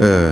เออ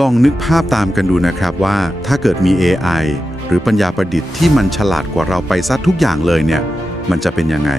ลองนึกภาพตามกันดูนะครับว่าถ้าเกิดมี AI หรือปัญญาประดิษฐ์ที่มันฉลาดกว่าเราไปซะทุกอย่างเลยเนี่ย มันจะเป็นยังไง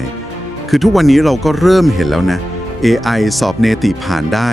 คือทุกวันนี้เราก็เริ่มเห็นแล้วนะ AI สอบเนติผ่านได้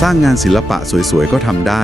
สร้างงานศิลปะสวยๆ ก็ทำได้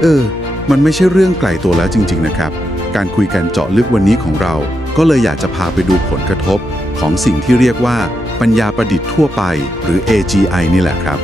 เออ มันไม่ใช่เรื่องไกลตัวแล้วจริง ๆ นะครับ การคุยกันเจาะลึกวันนี้ของเรา ก็เลยอยากจะพาไปดูผลกระทบ ของสิ่งที่เรียกว่าปัญญาประดิษฐ์ทั่วไป หรือ AGI นี่แหละครับ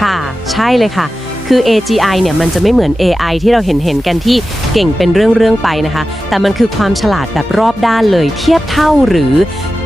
ค่ะ ใช่เลยค่ะ คือ AGI เนี่ยมันจะไม่เหมือน AI ที่เราเห็นเห็นกันที่เก่งเป็นเรื่องๆไปนะคะ แต่มันคือความฉลาดแบบรอบด้านเลย เทียบเท่าหรือ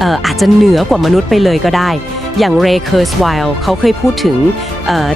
อออาจจะเหนือกว่ามนุษย์ไปเลยก็ได้ อย่าง Ray Kurzweil เขาเคยพูดถึง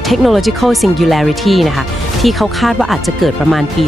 technological singularity นะคะ ที่เขาคาดว่าอาจจะเกิดประมาณปี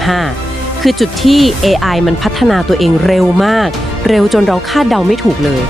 2045 คือจุดที่ AI มันพัฒนาตัวเองเร็วมาก เร็วจนเราคาดเดาไม่ถูกเลย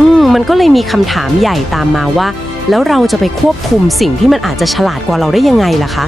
อืมมันก็เลยมีคำถามใหญ่ตามมาว่า แล้วเราจะไปควบคุมสิ่งที่มันอาจจะฉลาดกว่าเราได้ยังไงล่ะคะ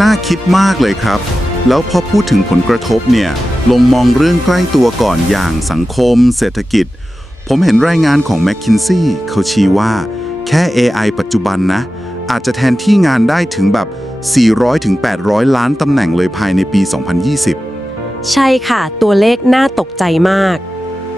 น่าคิดมากเลยครับ แล้วพอพูดถึงผลกระทบเนี่ย ลงมองเรื่องใกล้ตัวก่อนอย่างสังคม เศรษฐกิจ ผมเห็นรายงานของ m c k i n s e y เขาชี้ว่า แค่ AI ปัจจุบันนะ อาจจะแทนที่งานได้ถึงแบบ 400ถึง800 ล้านตำแหน่งเลยภายในปี 2020 ใช่ค่ะ ตัวเลขน่าตกใจมาก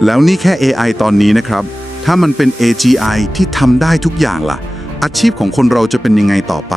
แล้วนี่แค่ AI ตอนนี้นะครับ ถ้ามันเป็น AGI ที่ทำได้ทุกอย่างล่ะ อาชีพของคนเราจะเป็นยังไงต่อไป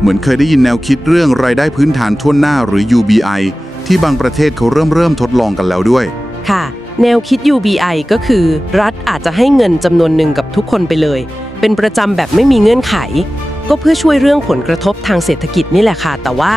เหมือนเคยได้ยินแนวคิดเรื่องรายได้พื้นฐานทั่วหน้าหรือ UBI ที่บางประเทศเขาเริ่มเริ่มทดลองกันแล้วด้วย ค่ะ แนวคิด UBI ก็คือ รัฐอาจจะให้เงินจำนวนหนึ่งกับทุกคนไปเลย เป็นประจำแบบไม่มีเงื่อนไข ก็เพื่อช่วยเรื่องผลกระทบทางเศรษฐกิจนี่แหละค่ะ แต่ว่า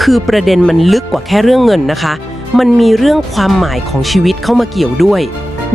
คือประเด็นมันลึกกว่าแค่เรื่องเงินนะคะ มันมีเรื่องความหมายของชีวิตเข้ามาเกี่ยวด้วย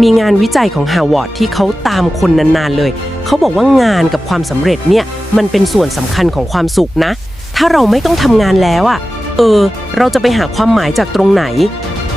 มีงานวิจัยของฮาวาร์ดที่เขาตามคนนานๆเลย เขาบอกว่างานกับความสำเร็จเนี่ยมันเป็นส่วนสำคัญของความสุขนะ ถ้าเราไม่ต้องทำงานแล้วอะเออ เราจะไปหาความหมายจากตรงไหน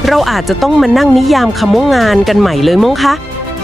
เราอาจจะต้องมานั่งนิยามคำว่างานกันใหม่เลยมั้งคะ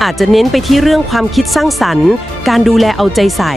อาจจะเน้นไปที่เรื่องความคิดสร้างสรรค์ การดูแลเอาใจใส่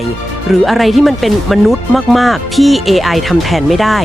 หรืออะไรที่มันเป็นมนุษย์มากๆ ที่ AI ทำแทนไม่ได้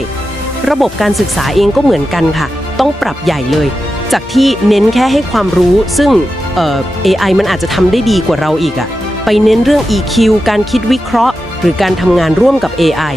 ระบบการศึกษาเองก็เหมือนกันค่ะ ต้องปรับใหญ่เลย จากที่เน้นแค่ให้ความรู้ซึ่งเอ่อ AI มันอาจจะทำได้ดีกว่าเราอีกอะไปเน้นเรื่อง EQ การคิดวิเคราะห์ หรือการทำงานร่วมกับ AI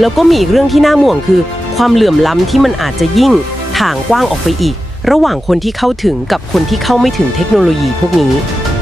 แล้วก็มีอีกเรื่องที่น่าห่วงคือ ความเหลื่อมล้ำที่มันอาจจะยิ่งถ่างกว้างออกไปอีก ระหว่างคนที่เข้าถึงกับคนที่เข้าไม่ถึงเทคโนโลยีพวกนี้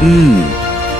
อืม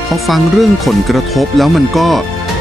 พอฟังเรื่องผลกระทบแล้วมันก็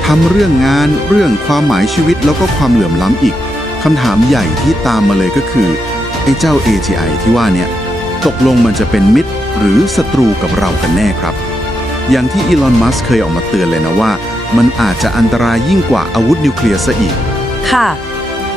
ทำเรื่องงาน เรื่องความหมายชีวิตแล้วก็ความเหลื่อมล้ำอีกคำถามใหญ่ที่ตามมาเลยก็คือไอ้เจ้า AGI ที่ว่าเนี่ย ตกลงมันจะเป็นมิตรหรือศัตรูกับเรากันแน่ครับ อย่างที่อีลอน มัสเคยออกมาเตือนเลยนะว่า มันอาจจะอันตรายยิ่งกว่าอาวุธนิวเคลียร์ซะอีก ค่ะ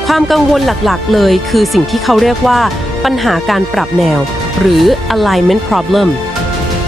ความกังวลหลักๆ เลยคือสิ่งที่เขาเรียกว่า ปัญหาการปรับแนว หรือ alignment problem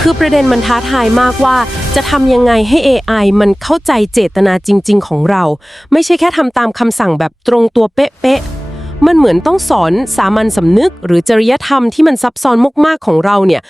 คือประเด็นมันท้าทายมากว่า จะทำยังไงให้ AI มันเข้าใจเจตนาจริง ๆ ของเรา ไม่ใช่แค่ทำตามคำสั่งแบบตรงตัวเป๊ะๆ มันเหมือนต้องสอนสามัญสำนึก หรือจริยธรรมที่มันซับซ้อนมากๆของเราเนี่ย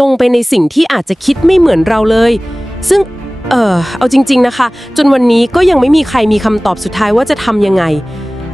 ลงไปในสิ่งที่อาจจะคิดไม่เหมือนเราเลย ซึ่งเออเอาจริง ๆนะคะ จนวันนี้ก็ยังไม่มีใครมีคำตอบสุดท้ายว่าจะทำยังไง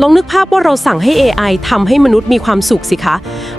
ลองนึกภาพว่าเราสั่งให้ AI ทำให้มนุษย์มีความสุขสิคะ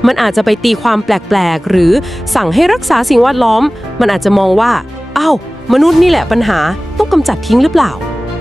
มันอาจจะไปตีความแปลกๆ หรือสั่งให้รักษาสิ่งแวดล้อม มันอาจจะมองว่าอ้าวมนุษย์นี่แหละปัญหาต้องกำจัดทิ้งหรือเปล่า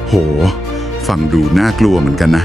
โห ฟังดูน่ากลัวเหมือนกันนะ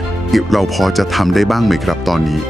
เราพอจะทำได้บ้างไหมครับตอนนี้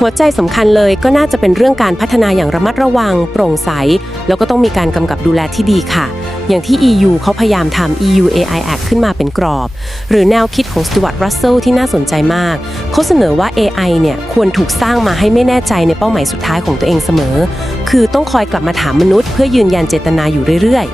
หัวใจสำคัญเลยก็น่าจะเป็นเรื่องการพัฒนาอย่างระมัดระวัง โปร่งใส แล้วก็ต้องมีการกำกับดูแลที่ดีค่ะ อย่างที่ EU เขาพยายามทำ EU AI Act ขึ้นมาเป็นกรอบ หรือแนวคิดของ Stuart Russell ที่น่าสนใจมาก เขาเสนอว่า AI เนี่ยควรถูกสร้างมาให้ไม่แน่ใจในเป้าหมายสุดท้ายของตัวเองเสมอ คือต้องคอยกลับมาถามมนุษย์ เพื่อยืนยันเจตนาอยู่เรื่อย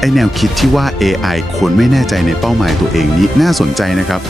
ไอแนวคิดที่ว่า AI ควรไม่แน่ใจในเป้าหมายตัวเองนี้น่าสนใจนะครับ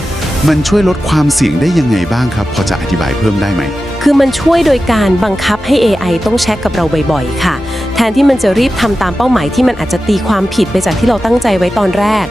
มันช่วยลดความเสี่ยงได้ยังไงบ้างครับ พอจะอธิบายเพิ่มได้ไหมๆคือมันช่วยโดยการบังคับให้ AI ต้องเช็คกับเราบ่อยๆ ค่ะ แทนที่มันจะรีบทำตามเป้าหมายที่มันอาจจะตีความผิดไปจากที่เราตั้งใจไว้ตอนแรก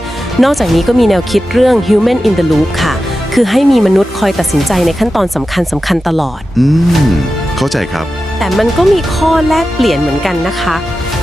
นอกจากนี้ก็มีแนวคิดเรื่อง human in the loop ค่ะ คือให้มีมนุษย์คอยตัดสินใจในขั้นตอนสำคัญสำคัญๆตลอด อืม เข้าใจครับ แต่มันก็มีข้อแลกเปลี่ยนเหมือนกันนะคะ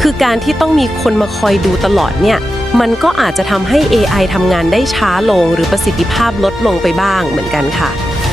คือการที่ต้องมีคนมาคอยดูตลอดเนี่ย มันก็อาจจะทำให้ AI ทำงานได้ช้าลง หรือประสิทธิภาพลดลงไปบ้างเหมือนกันค่ะ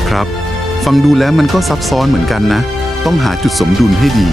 ครับ ฟังดูแล้วมันก็ซับซ้อนเหมือนกันนะ ต้องหาจุดสมดุลให้ดี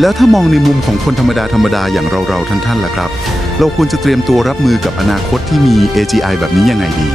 แล้วถ้ามองในมุมของคนธรรมดาธรรมดาอย่างเราๆท่านๆล่ะครับ เราควรจะเตรียมตัวรับมือกับอนาคตที่มี AGI แบบนี้ยังไงดี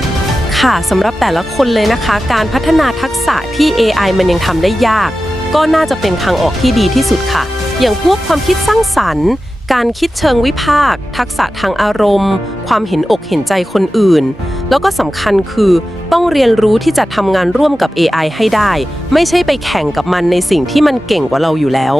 ค่ะสำหรับแต่ละคนเลยนะคะ การพัฒนาทักษะที่ AI มันยังทำได้ยาก ก็น่าจะเป็นทางออกที่ดีที่สุดค่ะ อย่างพวกความคิดสร้างสรรค์การคิดเชิงวิพากษ์ทักษะทางอารมณ์ ความเห็นอกเห็นใจคนอื่น แล้วก็สำคัญคือต้องเรียนรู้ที่จะทำงานร่วมกับ AI ให้ได้ ไม่ใช่ไปแข่งกับมันในสิ่งที่มันเก่งกว่าเราอยู่แล้ว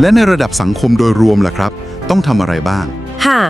และในระดับสังคมโดยรวมล่ะครับ ต้องทำอะไรบ้าง ค่ะ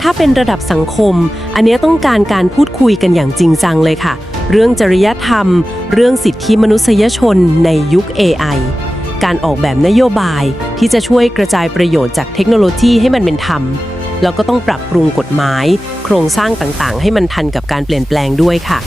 ถ้าเป็นระดับสังคม อันเนี้ยต้องการการพูดคุยกันอย่างจริงจังเลยค่ะ เรื่องจริยธรรม เรื่องสิทธิมนุษยชนในยุค AI การออกแบบนโยบายที่จะช่วยกระจายประโยชน์จากเทคโนโลยีให้มันเป็นธรรม แล้วก็ต้องปรับปรุงกฎหมาย โครงสร้างต่างๆ ให้มันทันกับการเปลี่ยนแปลงด้วยค่ะ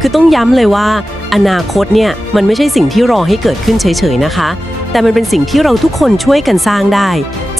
คือต้องย้ำเลยว่า อนาคตเนี่ยมันไม่ใช่สิ่งที่รอให้เกิดขึ้นเฉยๆนะคะ แต่มันเป็นสิ่งที่เราทุกคนช่วยกันสร้างได้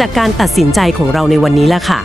จากการตัดสินใจของเราในวันนี้แหละค่ะ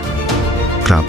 ครับ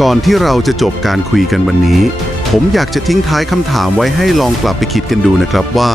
ก่อนที่เราจะจบการคุยกันวันนี้ ผมอยากจะทิ้งท้ายคำถามไว้ให้ลองกลับไปคิดกันดูนะครับว่า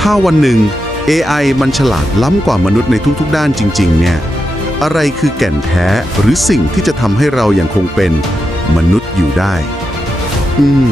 ถ้าวันหนึ่ง AI มันฉลาดล้ำกว่ามนุษย์ในทุกๆ ด้านจริง ๆ เนี่ย อะไรคือแก่นแท้หรือสิ่งที่จะทำให้เรายัางคงเป็นมนุษย์อยู่ได้ อืม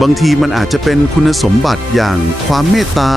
บางทีมันอาจจะเป็นคุณสมบัติอย่างความเมตตา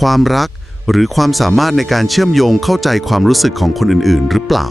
ความรัก หรือความสามารถในการเชื่อมโยงเข้าใจความรู้สึกของคนอื่น ๆ หรือเปล่า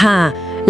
ค่ะ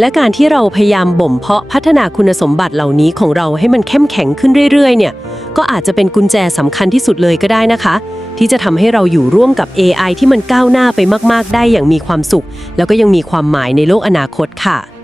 และการที่เราพยายามบ่มเพาะพัฒนาคุณสมบัติเหล่านี้ของเราให้มันเข้มแข็งขึ้นเรื่อยๆ เนี่ย ก็อาจจะเป็นกุญแจสำคัญที่สุดเลยก็ได้นะคะ ที่จะทำให้เราอยู่ร่วมกับ AI ที่มันก้าวหน้าไปมาก ๆ ได้อย่างมีความสุข แล้วก็ยังมีความหมายในโลกอนาคตค่ะ